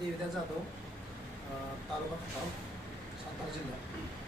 देविदा जाधव तालुका खटाव सातारा जिल्हा.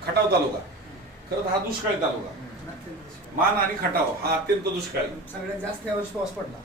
खटाव तालुका. खरं तर हा दुष्काळी तालुका. मान आणि खटाव हा अत्यंत दुष्काळी. सगळ्यात जास्त यावर्षी पाऊस पडला.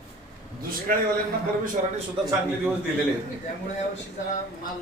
दुष्काळीवाल्यांना परमेश्वराने सुद्धा चांगले दिवस दिलेले आहेत. त्यामुळे यावर्षी जरा माल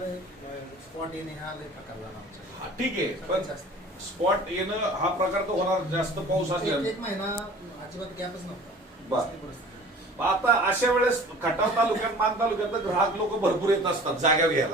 स्पॉट येणे हा लय प्रकार झाला आमचा हा, ठीक आहे. सगळ्यात पण जास्त. स्पॉट येणं हा प्रकार तर होणार जास्त पाऊस एक असल्याने एक महिना अजिबात गॅपच नव्हता. बर. असली परिस्थिती. आता अशा वेळेस खटाव तालुक्यात मान तालुक्यात ग्राहक लोक भरपूर येत असतात जाग्यावर लय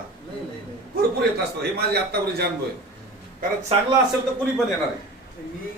भरपूर येत असतात. हे माझे आतापर्यंत अनुभव आहे. कारण चांगला असेल तर कुणी पण येणार आहे. मी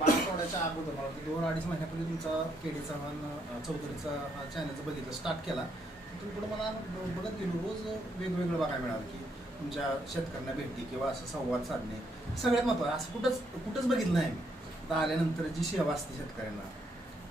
बाळापवड्याच्या अगोदर मला वाटतं दोन अडीच महिन्यापूर्वी तुमचा केडी चव्हाण अं, चौधरीचा हा चॅनलचं बघितलं स्टार्ट केला. तिथून पुढे मला बघत गेलो रोज वेगवेगळं बघायला मिळालं की तुमच्या शेतकऱ्यांना भेटी किंवा असं संवाद साधणे. सगळ्यात महत्त्वाचं असं कुठंच कुठंच बघितलं नाही मी. आता आल्यानंतर जी सेवा असते शेतकऱ्यांना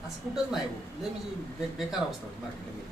असं कुठंच नाही हो. लय म्हणजे बे बेकार अवस्था होती मार्केटला गेली.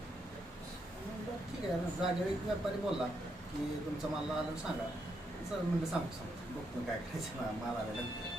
ठीक आहे ना जागेवर एक व्यापारी बोलला की तुमचा माल आलं सांगा. सर म्हणलं सांगतो सांगतो. बघतो काय करायचं माल आल्यानंतर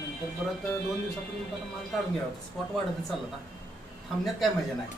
नंतर परत दोन दिवसापूर्वी मला माल काढून घ्यावा होता स्पॉट वाढतच चालला ना. थांबण्यात काय मजा नाही.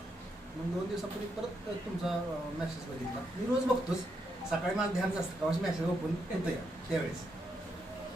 मग दोन दिवसापूर्वी परत तुमचा मेसेज बघितला. मी रोज बघतोच. सकाळी मला ध्यान असतं. का मेसेज ओपन येतं या त्यावेळेस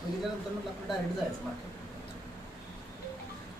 बघितल्यानंतर म्हटलं आपण डायरेक्ट जायचं मार्केट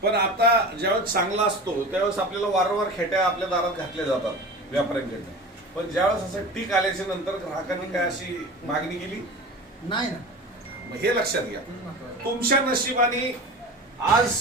पण आता ज्यावेळेस चांगला असतो त्यावेळेस आपल्याला वारंवार खेट्या आपल्या दारात घातल्या जातात व्यापाऱ्यांकडनं. पण ज्यावेळेस असं टीक आल्याच्यानंतर ग्राहकांनी काय अशी मागणी केली? नाही ना. मग हे लक्षात घ्या. तुमच्या नशिबाने आज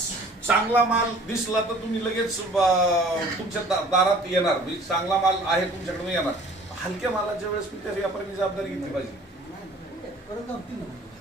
चांगला माल दिसला तर तुम्ही लगेच तुमच्या दारात येणार. म्हणजे चांगला माल आहे तुमच्याकडून येणार. हलक्या मालाच्या वेळेस मी त्या व्यापाऱ्यांनी जबाबदारी घेतली पाहिजे.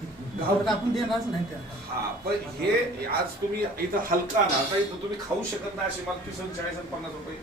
नाही, टाकून देणारच नाही त्या हा पण हे आज तुम्ही इथं हलका ना आता इथं तुम्ही खाऊ शकत नाही असे मला तीस आणि चाळीस आणि पन्नास रुपये.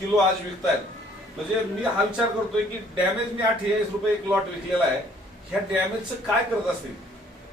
किलो आज विकतायत. म्हणजे मी हा विचार करतोय की डॅमेज मी अठ्ठेचाळीस रुपये एक लॉट विकलेला आहे. ह्या डॅमेजचं काय करत असतील?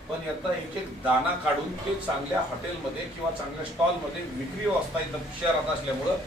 पण याचा एक एक दाना काढून ते चांगल्या हॉटेलमध्ये किंवा चांगल्या स्टॉलमध्ये विक्री वाजता इथं शहरात असल्यामुळं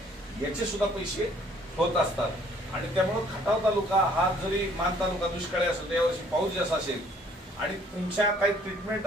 याचे सुद्धा पैसे होत असतात. आणि त्यामुळं खटाव तालुका हा जरी मान तालुका दुष्काळी असेल यावर्षी पाऊस जास्त असेल आणि तुमच्या काही ट्रीटमेंट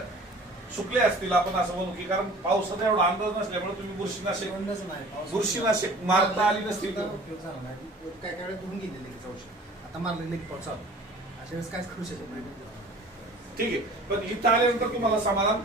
चुकले असतील आपण असं म्हणू की कारण पावसाचा एवढा अंदाज नसल्यामुळे तुम्ही बुरशीनाशक नाही. बुरशीनाशक मारता आली नसतील तर. उपयोग झाला नाही. काय काय वेळेस धुवून गेले लगेच औषध. आता मारले लगेच पाऊस चालू अशा वेळेस काहीच करू शकत नाही. ठीक आहे. पण इथं आल्यानंतर तुम्हाला समाधान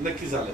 नक्की झालं.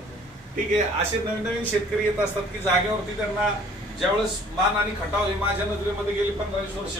ठीक आहे. असे नवीन नवीन शेतकरी येत असतात की जागेवरती त्यांना ज्यावेळेस मान आणि खटाव हे माझ्या नजरेमध्ये गेली पंधरा वीस वर्ष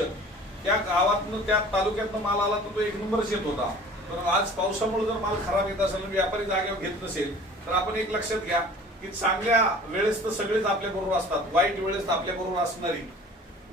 त्या गावातनं त्या तालुक्यातनं माल आला तर तो एक नंबरच येत होता. पण आज पावसामुळे जर माल खराब येत असेल व्यापारी जागेवर घेत नसेल तर आपण एक लक्षात घ्या की चांगल्या वेळेस तर सगळेच आपल्या बरोबर असतात. वाईट वेळेस आपल्या बरोबर असणारी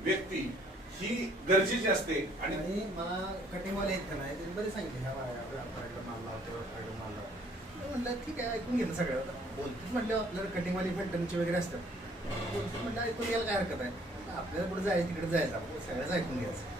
व्यक्ती ही गरजेची असते. आणि मला कटिंगवाले आहेत नाही त्यांनी बरे सांगितले ह्या व्यापाऱ्याकडे माल लावा त्या माल म्हटलं ठीक आहे ऐकून घेतलं सगळं. बोलतेच म्हटलं आपल्याला कटिंगवाली फंटनची वगैरे असतात. बोलतोच म्हटलं ऐकून घ्यायला काय हरकत आहे? आपल्याला कुठे जायचं तिकडे जायचं आपण सगळ्याच ऐकून घ्यायचं.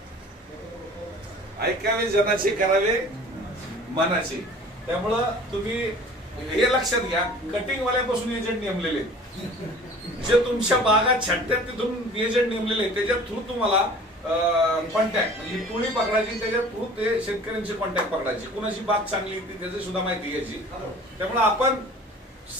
ऐकावे जनाचे करावे मनाचे. त्यामुळं तुम्ही हे लक्षात घ्या कटिंग वाल्यापासून एजंट नेमलेले जे तुमच्या बागा छट्ट्यात तिथून एजंट नेमलेले त्याच्या थ्रू तुम्हाला कॉन्टॅक्ट म्हणजे टोळी पकडायची त्याच्या थ्रू ते शेतकऱ्यांची कॉन्टॅक्ट पकडायची. कुणाची बाग चांगली ती त्याची सुद्धा माहिती घ्यायची. त्यामुळे आपण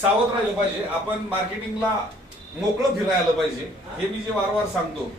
सावध राहिलं पाहिजे. आपण मार्केटिंगला मोकळं फिरायला पाहिजे. हे मी जे वारंवार सांगतो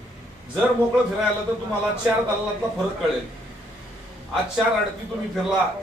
जर मोकळं फिरायला तर तुम्हाला चार दलालातला फरक कळेल. आज चार अडती तुम्ही फिरला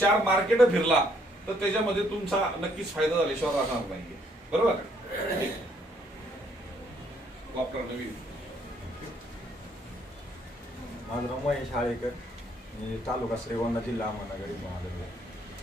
चार मार्केट फिरला तर त्याच्यामध्ये तुमचा नक्कीच फायदा झाल्याशिवाय राहणार नाहीये. बरोबर. वापरा नवीन. माझं नाव महेश हाळेकर तालुका श्रीगोंदा जिल्हा अहमदनगर.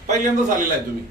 पहिल्यांदाच आलेला आहे तुम्ही.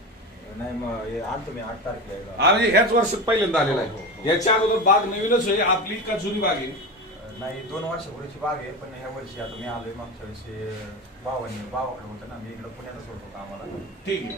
नाही मग हे मी आठ तारखेला. आणि ह्याच वर्षात पहिल्यांदा आलेला हो, हो, आहे हो. याच्या अगोदर बाग नवीनच आहे आपली का जुनी बाग आहे? नाही दोन वर्षापूर्वीची बाग आहे पण ह्या वर्षी आता मी आलोय मागच्या वर्षी बावन्न बावाकडे होतं ना मी इकडे पुण्यातच होतो कामाला. ठीक आहे.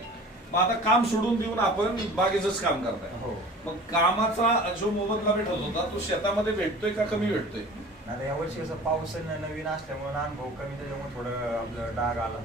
मग आता काम सोडून देऊन आपण बागेचंच काम करताय. हो. मग कामाचा जो मोबदला भेटत होता तो शेतामध्ये भेटतोय का कमी भेटतोय? नाही या वर्षी कसं पाऊस न- नवीन असल्यामुळे अनुभव कमी त्याच्यामुळे थोडं आपलं डाग आला.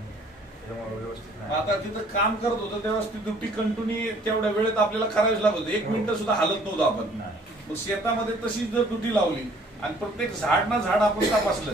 त्याच्यामुळे व्यवस्थित नाही. आता तिथं काम करत होतं तेव्हा ती ड्युटी कंटिन्यू तेवढ्या वेळेत आपल्याला करावीच लागत होती. एक हो. मिनिट सुद्धा हालत नव्हतं आपण. नाही. मग शेतामध्ये तशी जर ड्युटी लावली आणि प्रत्येक झाड ना झाड आपण तपासलं.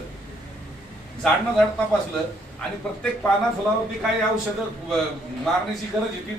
झाड ना झाड तपासलं आणि प्रत्येक पाना फुलावरती काही औषधं अं, मारण्याची गरज आहे. ती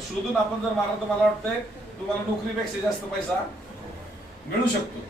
शोधून आपण जर मारलं तर मला वाटतंय तुम्हाला नोकरीपेक्षा जास्त पैसा मिळू शकतो.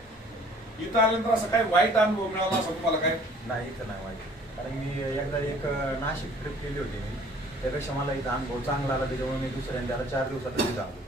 इथं आल्यानंतर असं काय वाईट अनुभव मिळाला असं तुम्हाला काय? नाही इथं नाही वाईट. कारण मी एकदा एक नाशिक ट्रिप केली होती मी. त्यापेक्षा मला इथं अनुभव चांगला आला त्याच्यामुळे मी दुसऱ्यांदा चार दिवसात तिथं आलो.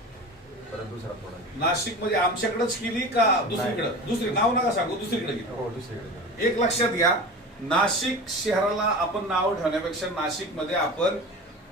परत दुसरा थोडा नाशिकमध्ये आमच्याकडेच केली का दुसरीकडे? दुसरी नाव नका सांगू दुसरीकडे गेली. हो दुसरीकडे एक लक्षात घ्या नाशिक शहराला आपण नाव ठेवण्यापेक्षा नाशिकमध्ये आपण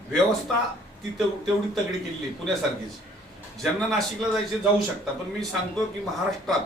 व्यवस्था ती तेव- तेवढी तगडी केलेली आहे, पुण्यासारखीच. ज्यांना नाशिकला जायचे जाऊ शकता पण मी सांगतो की महाराष्ट्रात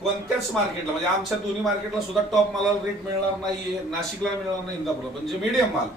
कोणत्याच मार्केटला म्हणजे आमच्या दोन्ही मार्केटला सुद्धा टॉप मालाला रेट मिळणार नाहीये नाशिकला मिळणार नाही इंदापूरला. पण जे मीडियम माल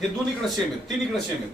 हे दोन्हीकडे सेम आहेत तिन्हीकडे सेम आहेत.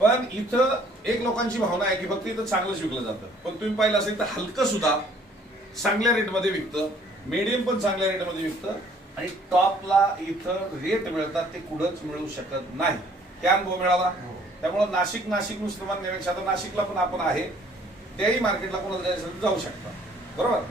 पण इथं एक लोकांची भावना आहे की फक्त इथं चांगलंच विकलं जातं. पण तुम्ही पाहिलं असेल तर हलकं सुद्धा चांगल्या रेटमध्ये विकतं मीडियम पण चांगल्या रेटमध्ये विकतं आणि टॉपला इथं रेट मिळतात ते कुठंच मिळू शकत नाही. हे अनुभव मिळाला. त्यामुळं नाशिक नाशिक म्हणण्यापेक्षा आता नाशिकला पण आपण आहे. त्याही मार्केटला कोणाला जायचं जाऊ शकता. बरोबर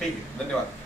ठीक आहे धन्यवाद